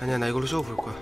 아니야 나 이걸로 쇼볼 거야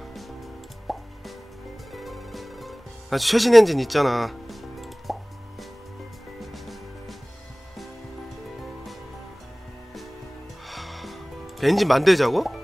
나 최신 엔진 있잖아 엔진 만들자고?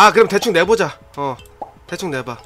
아 그럼 대충 내보자. 어 대충 내봐.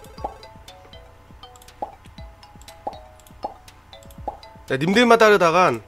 야, 님들만 따르다간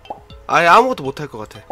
아예 아무것도 못할 것 같아.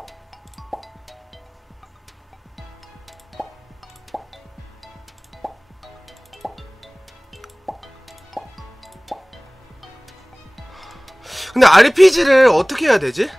근데 RPG를 어떻게 해야 되지?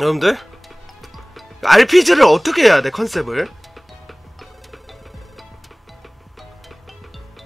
여러분들? RPG를 어떻게 해야 돼 컨셉을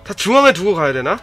다 중앙에 두고 가야 되나?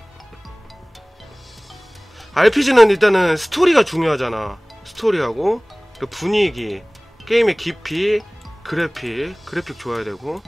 RPG는 일단은 스토리가 중요하잖아. 스토리하고 그 분위기, 게임의 깊이, 그래픽, 그래픽 좋아야 되고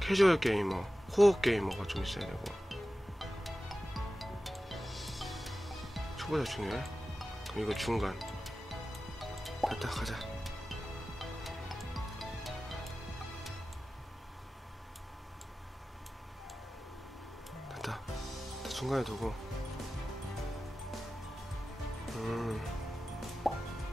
캐주얼 게이머, 코어 게이머가 좀 있어야 되고 초보자 중요해? 그럼 이거 중간 됐다 가자 중간에 두고 음.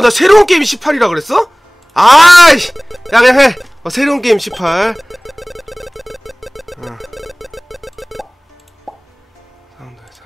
어, 나 새로운 게임 18이라 그랬어? 아이씨! 야, 그냥 해! 어, 새로운 게임 18. 어. 사운드에서.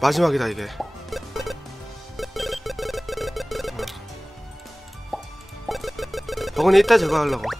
마지막이다, 이게. 버거니 이따 저거 하려고.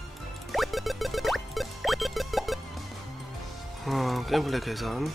어, 게임플레이 개선.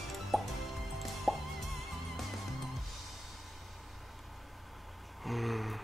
음,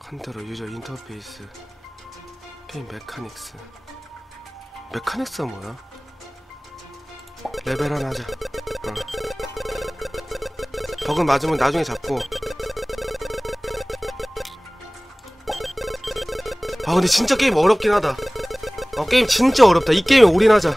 컨트롤 유저 인터페이스 게임 메카닉스 메카닉스가 뭐야? 레벨 하나 하자 어. 버그 맞으면 나중에 잡고 아 근데 진짜 게임 어렵긴 하다 어 게임 진짜 어렵다 이 게임에 올인하자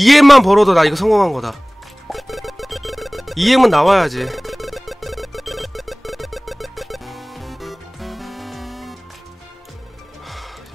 어 2M만 벌어도 나 이거 성공한 거다. 2M은 나와야지.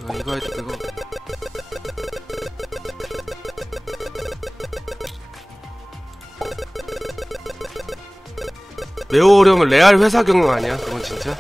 하, 이거 이거 할때 그거 매우 어려우면 레알 회사 경영 아니야? 그건 진짜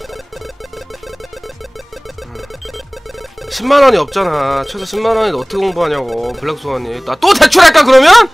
10만 원이 없잖아. 최소 10만원인데 어떻게 공부하냐고. 블랙스원이. 나 또 대출할까 그러면?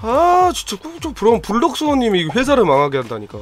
아 진짜 꾹좀 부러운 블랙스원님이 회사를 망하게 한다니까.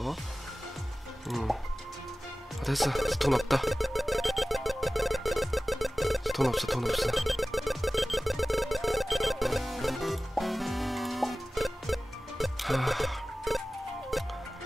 음. 아, 됐어. 돈 없다. 돈 없어 돈 없어. 하...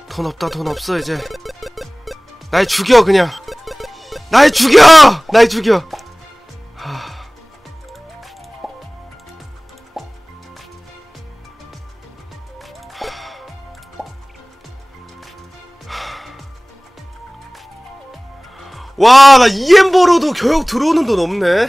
돈 없다 돈 없어 이제. 날 죽여 그냥 날 죽여! 날 죽여! 하... 와, 나 EM 버로도 교육 들어오는 돈 없네.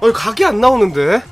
어, 각이 안 나오는데?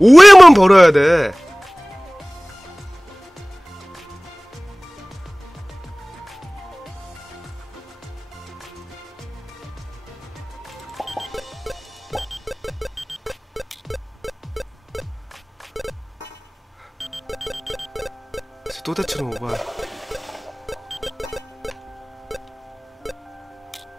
5M은 벌어야 돼.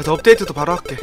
가서 업데이트도 바로 할게.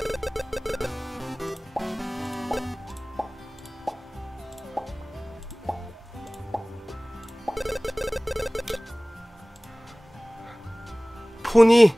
폰이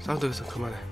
사운드 계산 그만해.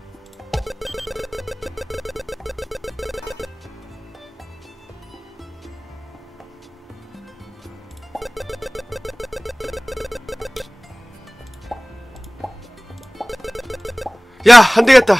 야, 안 되겠다.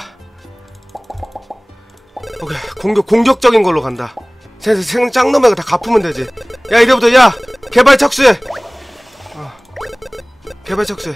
오케이, 공격 공격적인 걸로 간다. 생, 생 짱놈에가 다 갚으면 되지. 야, 이제부터 야, 개발 착수해. 어, 개발 착수해.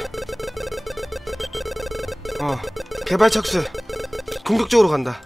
어, 개발 착수해. 공격적으로 간다.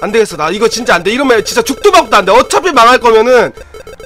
안 되겠어, 나 이거 진짜 안 돼. 이러면 진짜 죽도 밥도 안 돼. 어차피 망할 거면은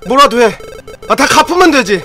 뭐라도 해. 아, 다 갚으면 되지.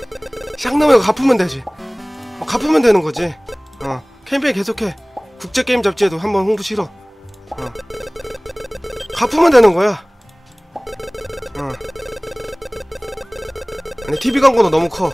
쌍놈에가 갚으면 되지. 어, 갚으면 되는 거지. 어, 캠페인 계속해. 국제 게임 잡지에도 한번 홍보 실어. 어. 갚으면 되는 거야. 어. 아니 TV 광고도 너무 커.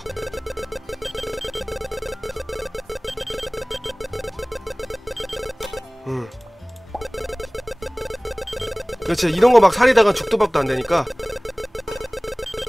응. 그렇지 이런 거 막 살리다가 죽도 밥도 안 되니까.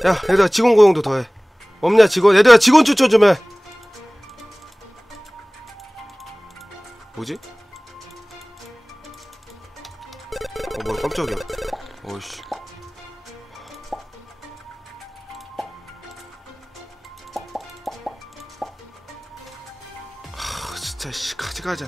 야, 얘들아 직원 고용도 더해. 없냐 직원? 얘들아 직원 추천 좀 해. 뭐지? 어 뭐야 깜짝이야 어이씨 하 진짜 씨 가져가자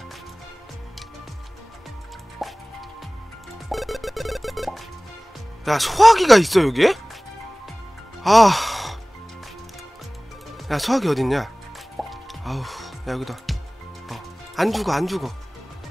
야 소화기가 있어 여기? 아 야 소화기 어딨냐? 아우 야 여기다. 안 죽어 안 죽어.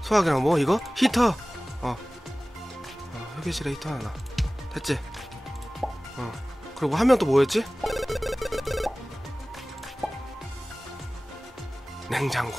소화기랑 뭐 이거? 히터! 어, 어 휴게실에 히터 하나. 됐지? 어. 그리고 한 명 또 뭐였지? 냉장고.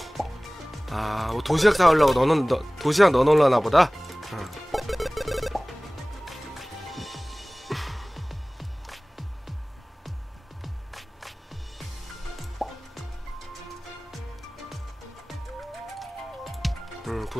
아뭐 도시락 싸우려고 너는 너, 도시락 넣어놓으려나 보다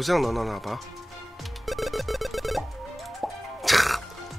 도시락 넣어놔 봐.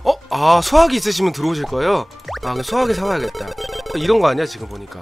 어? 아, 소화기 있으시면 들어오실 거예요? 아, 그럼 소화기 사와야겠다. 어, 이런 거 아니야, 지금 보니까.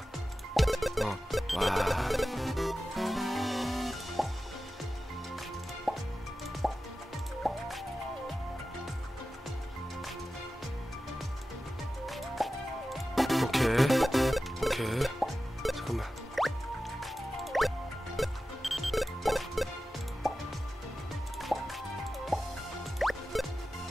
어, 와.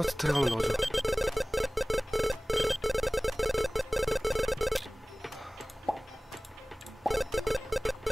트랙 한번 넣어줘.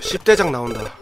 십대장 나온다.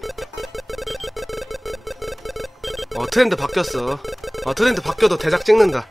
어, 트렌드 바뀌었어. 어, 트렌드 바뀌어도 대작 찍는다.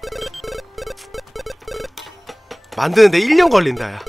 만드는데 1년 걸린다, 야.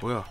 뭐야?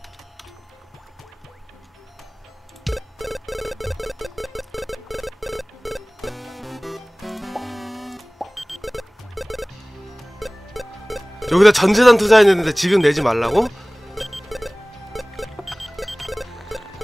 여기다 전재산 투자했는데 지금 내지 말라고?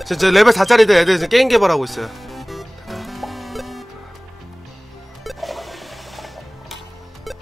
저, 저 레벨 4짜리들 애들 지금 게임 개발하고 있어요.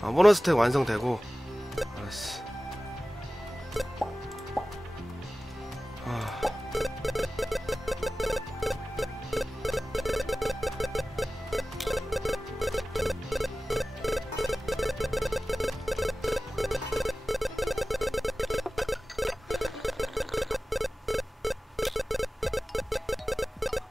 아, 보너스 텍 완성되고.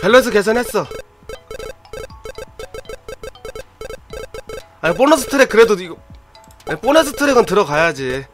밸런스 개선했어. 아니 보너스 트랙 그래도 이거 아니, 보너스 트랙은 들어가야지.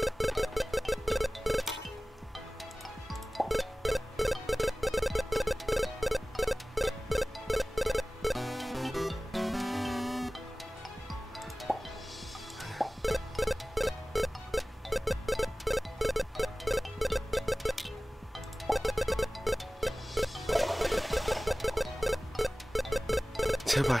제발.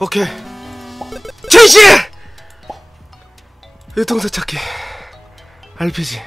오케이. 제시! 유통사 찾기. RPG.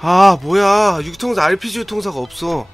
아, 뭐야. 유통사, RPG 유통사가 없어.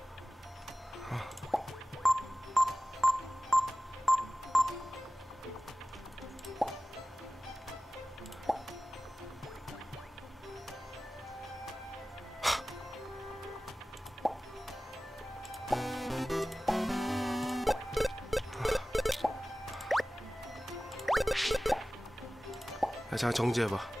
야, 잠깐 정지해봐.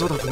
모든 거쏟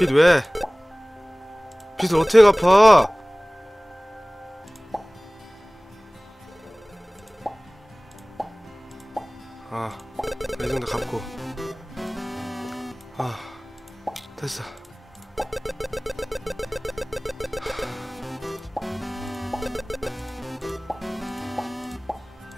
빚 왜? 빚을 어떻게 갚아? 아, 이 정도 갚고. 아, 됐어.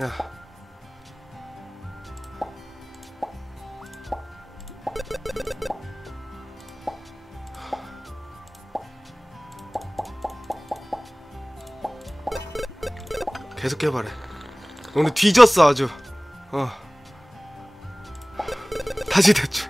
야. 개발해. 오늘 뒤졌어 아주. 어. 다시 대출.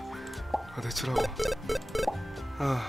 어, 대출하고. 아.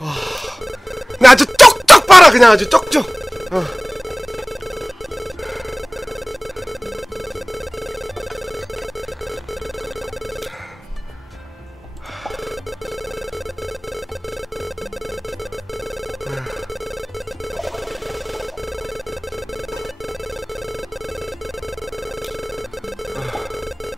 아. 나 아주 쪽쪽 빨아 그냥 아주 쪽쪽.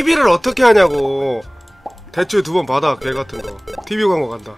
TV를 어떻게 하냐고 대출 두 번 받아 개 같은 거 TV 광고 간다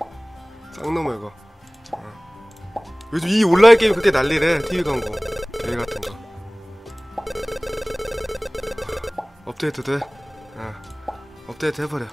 쌍놈의 거 어. 요즘 이 온라인 게임 그렇게 난리래 TV 광고 개 같은 거 업데이트 돼? 어. 업데이트 해버려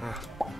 어. 어,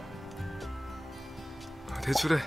대출해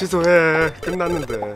취소해. 끝났는데.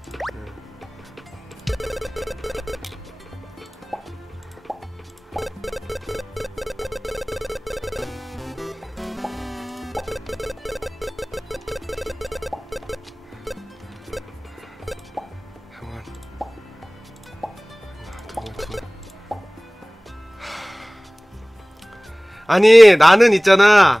아니 나는 있잖아.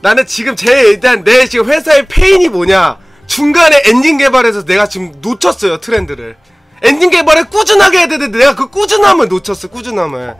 나는 지금 제 일단 내 지금 회사의 페인이 뭐냐 중간에 엔진 개발에서 내가 지금 놓쳤어요 트렌드를. 엔진 개발을 꾸준하게 해야 되는데 내가 그 꾸준함을 놓쳤어 꾸준함을.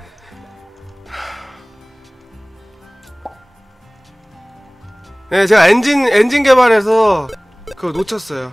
네 제가 엔진 엔진 개발에서 그거 놓쳤어요.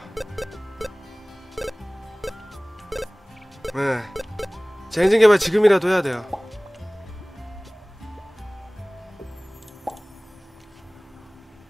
네제 엔진 개발 지금이라도 해야 돼요.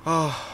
아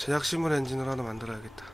제작심을 엔진을 하나 만들어야겠다.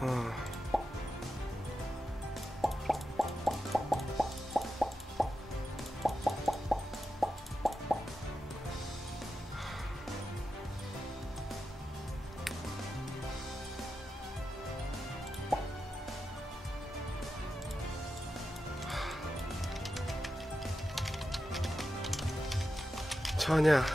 어.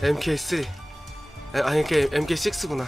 MK3 에, 아니 이게 MK6구나.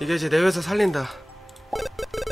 이게 이제 내 회사 살린다.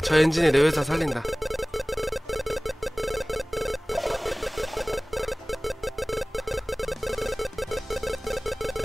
저 엔진이 내 회사 살린다.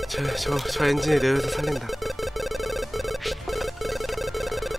저, 저, 저 엔진이 내 회사 살린다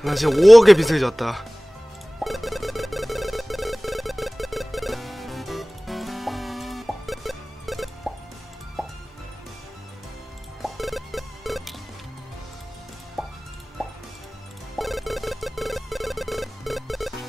나 지금 5억의 빚을 졌다.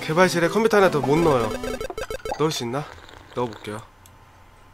개발실에 컴퓨터 하나 더 못 넣어요. 넣을 수 있나? 넣어볼게요.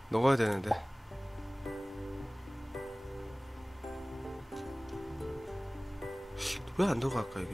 넣어야 되는데. 왜 안 들어갈까 이게?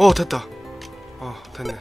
어 됐다. 어 됐네.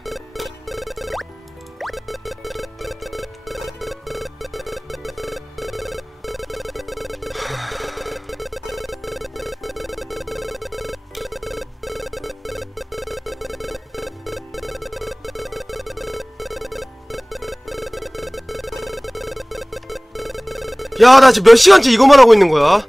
야, 나 지금 몇 시간째 이것만 하고 있는 거야?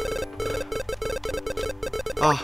아.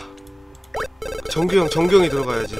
정규형, 정규형이 들어가야지.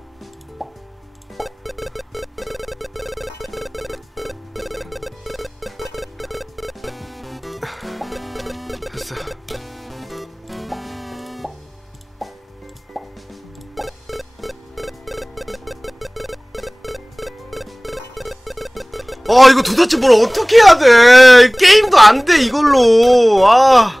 이거 도대체 뭘 어떻게 해야 돼? 게임도 안 돼 이걸로. 아.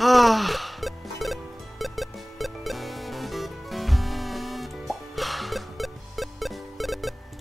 아.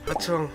하청.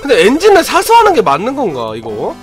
근데 엔진을 사서 하는 게 맞는 건가 이거?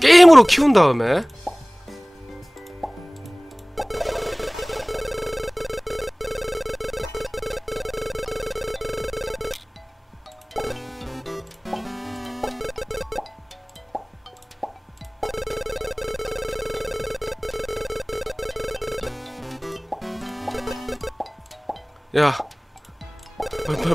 게임으로 키운 다음에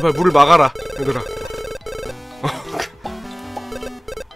빨리 물을 막아라, 얘들아. 어,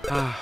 아.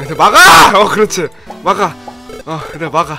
얘들 막아! 어, 그렇지. 막아. 어, 그래 막아.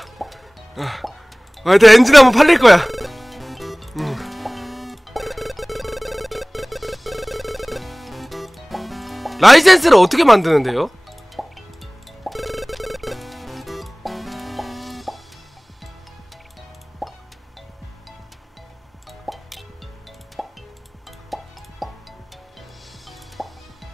어, 어 일단 엔진 한번 팔릴 거야. 음. 라이센스를 어떻게 만드는데요?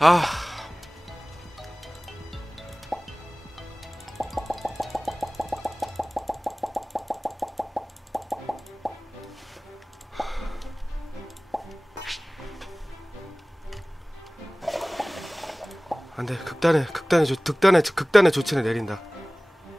아. 안돼 극단의 극단의 조, 극단의 극단의 조치를 내린다.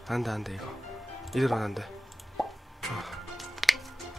안돼 안돼 이거 이대로는 안돼. 어,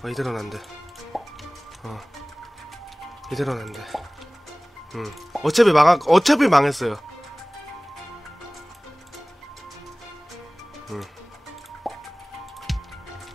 어 이대로는 안돼. 어 이대로는 안돼. 음 어차피 망 어차피 망했어요. 음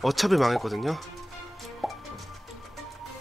어차피 망했거든요.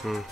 음.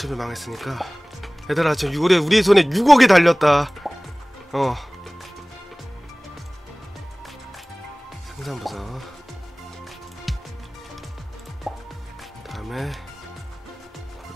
어차피 망했으니까 얘들아 지금 우리 우리 손에 6억이 달렸다 어 생산부서. 다음에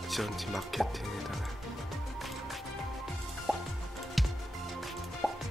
고지언티 마케팅에다가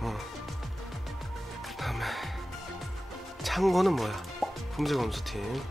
어. 다음에 창고는 뭐야? 품질 검수팀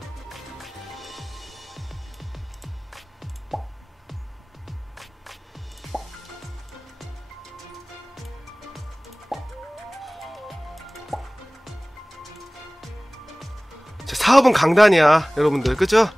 사업은 강단이야 여러분들. 그죠?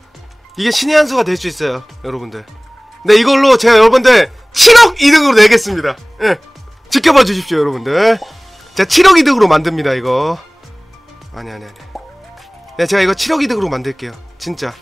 이게 신의 한 수가 될 수 있어요 여러분들. 네 이걸로 제가 여러분들 7억 이득으로 내겠습니다. 예. 지켜봐 주십시오 여러분들. 자 7억 이득으로 만듭니다 이거. 아니 아니 아니. 네 제가 이거 7억 이득으로 만들게요. 진짜.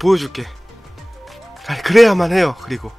보여줄게. 아니 그래야만 해요 그리고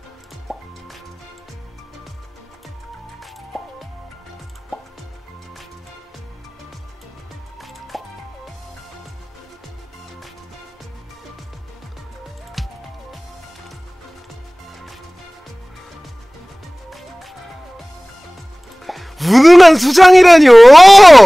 무능한 수장이라뇨!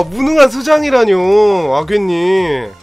무능한 수장이라뇨! 아귀님.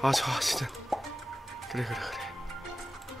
아, 저 진짜. 그래, 그래, 그래.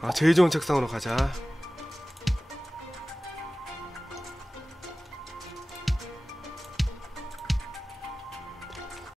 아, 제일 좋은 책상으로 가자.